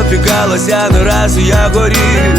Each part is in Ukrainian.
Опікалася не раз, і я горів.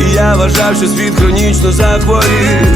І я вважав, що світ хронічно захворів.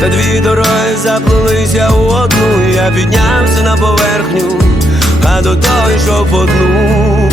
Та дві дороги заплелися у одну. Я піднявся на поверхню, а до того йшов по дну.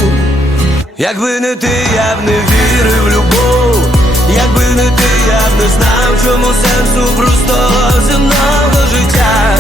Якби не ти, я б не вірив в любов, якби не ти, я б не знав, чому сенсу простого земного життя.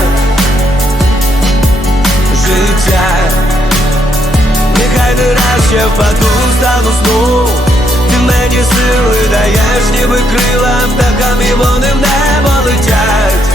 Життя, нехай не раз ще впаду, стану сну. Ти мені сили даєш, ніби крила птахам, і вони в небо летять.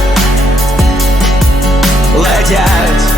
Летять.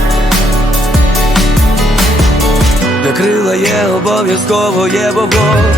Де крила є, обов'язково є вогонь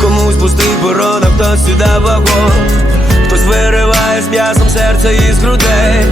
Комусь пустий борона, хтось сюди вагон Хтось вириває з м'ясом серце із грудей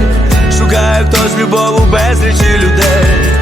Шукає хтось любов у безлічі людей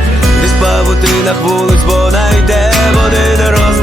Десь павутинах вулиць вона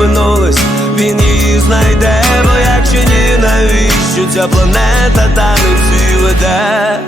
розминулись, він її знайде, бо якщо ні, навіщо ця планета танець веде?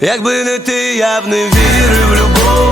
Якби не ти, я б не вірив в любов,